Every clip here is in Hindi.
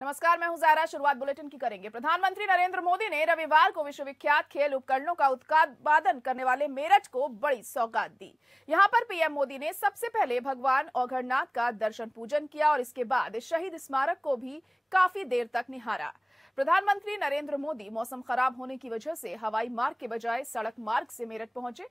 नमस्कार, मैं हूँ जारा शुरुआत बुलेटिन की करेंगे। प्रधानमंत्री नरेंद्र मोदी ने रविवार को विश्वविख्यात खेल उपकरणों का उत्पादन करने वाले मेरठ को बड़ी सौगात दी। यहाँ पर पीएम मोदी ने सबसे पहले भगवान औघरनाथ का दर्शन पूजन किया और इसके बाद शहीद स्मारक को भी काफ़ी देर तक निहारा। प्रधानमंत्री नरेंद्र मोदी मौसम खराब होने की वजह से हवाई मार्ग के बजाय सड़क मार्ग से मेरठ पहुँचे।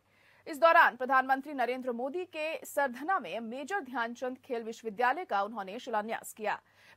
इस दौरान प्रधानमंत्री नरेंद्र मोदी के सरधना में मेजर ध्यानचंद खेल विश्वविद्यालय का उन्होंने शिलान्यास किया।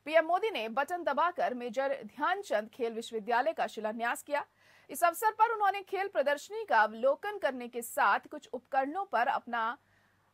पीएम मोदी ने बटन दबाकर मेजर ध्यानचंद खेल विश्वविद्यालय का शिलान्यास किया। इस अवसर पर उन्होंने खेल प्रदर्शनी का अवलोकन करने के साथ कुछ उपकरणों पर अपना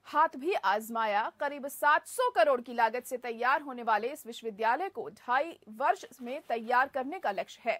हाथ भी आजमाया। करीब 700 करोड़ की लागत से तैयार होने वाले इस विश्वविद्यालय को ढाई वर्ष में तैयार करने का लक्ष्य है।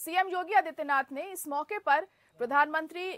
सीएम योगी आदित्यनाथ ने इस मौके पर प्रधानमंत्री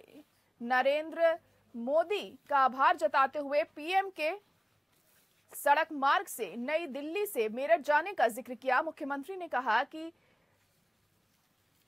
नरेंद्र मोदी का आभार जताते हुए पीएम के सड़क मार्ग से नई दिल्ली से मेरठ जाने का ज़िक्र किया। मुख्यमंत्री ने कहा कि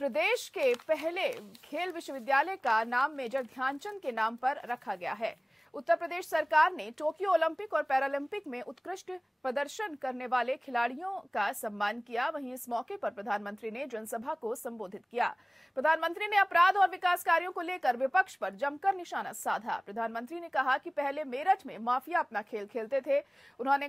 प्रदेश के पहले खेल विश्वविद्यालय का नाम मेजर ध्यानचंद के नाम पर रखा गया है। उत्तर प्रदेश सरकार ने टोक्यो ओलंपिक और पैरालंपिक में उत्कृष्ट प्रदर्शन करने वाले खिलाड़ियों का सम्मान किया। वहीं इस मौके पर प्रधानमंत्री ने जनसभा को संबोधित किया। प्रधानमंत्री ने अपराध और विकास कार्यों को लेकर विपक्ष पर जमकर निशाना साधा। प्रधानमंत्री ने कहा कि पहले मेरठ में माफिया अपना खेल खेलते थे। उन्होंने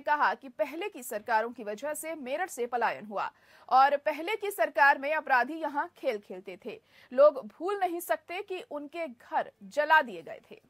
कहा कि पहले की सरकारों की वजह से मेरठ से पलायन हुआ और पहले की सरकार में अपराधी यहाँ खेल खेलते थे। लोग भूल नहीं सकते कि उनके घर जला दिए गए थे।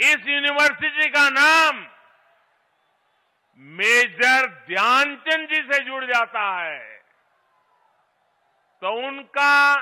इस यूनिवर्सिटी का नाम मेजर ध्यानचंद जी से जुड़ जाता है। तो उनका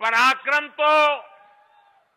पराक्रम तो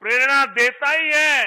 प्रेरणा देता ही है,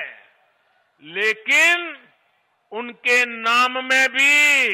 लेकिन उनके नाम में भी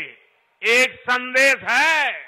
एक संदेश है।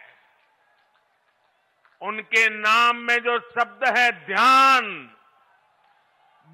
उनके नाम में जो शब्द है ध्यान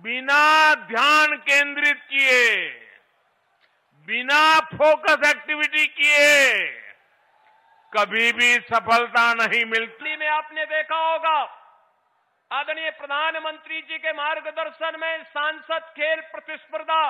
बिना ध्यान केंद्रित किए, बिना फोकस एक्टिविटी किए कभी भी सफलता नहीं मिलती। में आपने देखा होगा, आदरणीय प्रधानमंत्री जी के मार्गदर्शन में सांसद खेल प्रतिस्पर्धा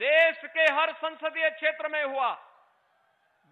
देश के हर संसदीय क्षेत्र में हुआ।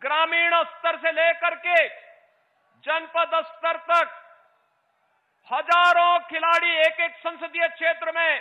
ग्रामीण स्तर से लेकर के जनपद स्तर तक हज़ारों खिलाड़ी एक एक संसदीय क्षेत्र में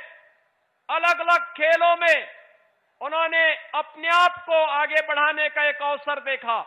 अलग अलग खेलों में उन्होंने अपने आप को आगे बढ़ाने का एक अवसर देखा।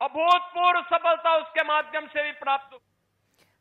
अभूतपूर्व सफलता उसके माध्यम से भी प्राप्त हुई।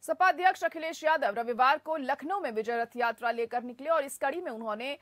सपा अध्यक्ष अखिलेश यादव रविवार को लखनऊ में विजय रथ यात्रा लेकर निकले और इस कड़ी में उन्होंने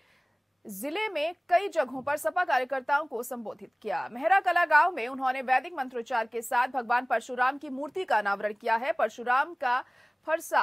ज़िले में कई जगहों पर सपा कार्यकर्ताओं को संबोधित किया। मेहरा कला गाँव में उन्होंने वैदिक मंत्रोच्चार के साथ भगवान परशुराम की मूर्ति का अनावरण किया है। परशुराम का फरसा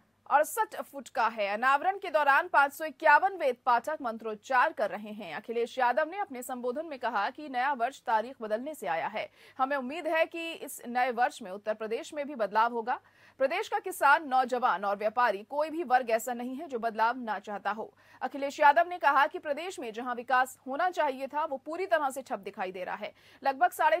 अड़सठ फुट का है। अनावरण के दौरान पाँच सौ इक्यावन वेद पाठक मंत्रोच्चार कर रहे हैं। अखिलेश यादव ने अपने संबोधन में कहा कि नया वर्ष तारीख बदलने से आया है। हमें उम्मीद है कि इस नए वर्ष में उत्तर प्रदेश में भी बदलाव होगा। प्रदेश का किसान, नौजवान और व्यापारी कोई भी वर्ग ऐसा नहीं है जो बदलाव ना चाहता हो। अखिलेश यादव ने कहा कि प्रदेश में जहाँ विकास होना चाहिए था, वो पूरी तरह से ठप दिखाई दे रहा है। लगभग साढ़े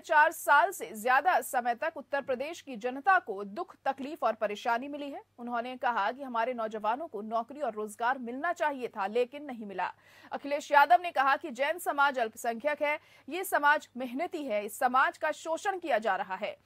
चार साल से ज़्यादा समय तक उत्तर प्रदेश की जनता को दुख, तकलीफ़ और परेशानी मिली है। उन्होंने कहा कि हमारे नौजवानों को नौकरी और रोज़गार मिलना चाहिए था, लेकिन नहीं मिला। अखिलेश यादव ने कहा कि जैन समाज अल्पसंख्यक है, ये समाज मेहनती है, इस समाज का शोषण किया जा रहा है।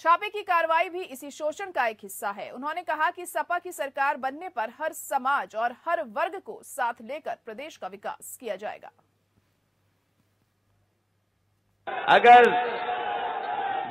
छापे की कार्रवाई भी इसी शोषण का एक हिस्सा है। उन्होंने कहा कि सपा की सरकार बनने पर हर समाज और हर वर्ग को साथ लेकर प्रदेश का विकास किया जाएगा। अगर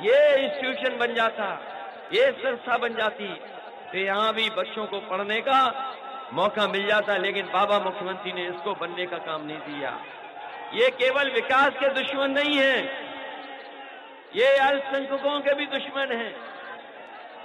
ये इंस्टीट्यूशन बन जाता, ये संस्था बन जाती तो यहाँ भी बच्चों को पढ़ने का मौका मिल जाता, लेकिन बाबा मुख्यमंत्री ने इसको बनने का काम नहीं दिया। ये केवल विकास के दुश्मन नहीं है, ये अल्पसंख्यकों के भी दुश्मन है।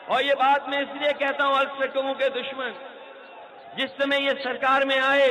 और ये बात मैं इसलिए कहता हूँ, अल्पसंख्यकों के दुश्मन, जिस समय ये सरकार में आए,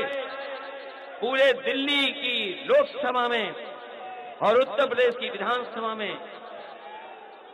पूरे दिल्ली की लोकसभा में और उत्तर प्रदेश की विधानसभा में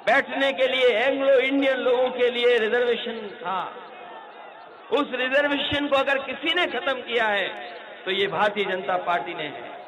बैठने के लिए एंग्लो इंडियन लोगों के लिए रिजर्वेशन था। उस रिजर्वेशन को अगर किसी ने खत्म किया है तो ये भारतीय जनता पार्टी ने है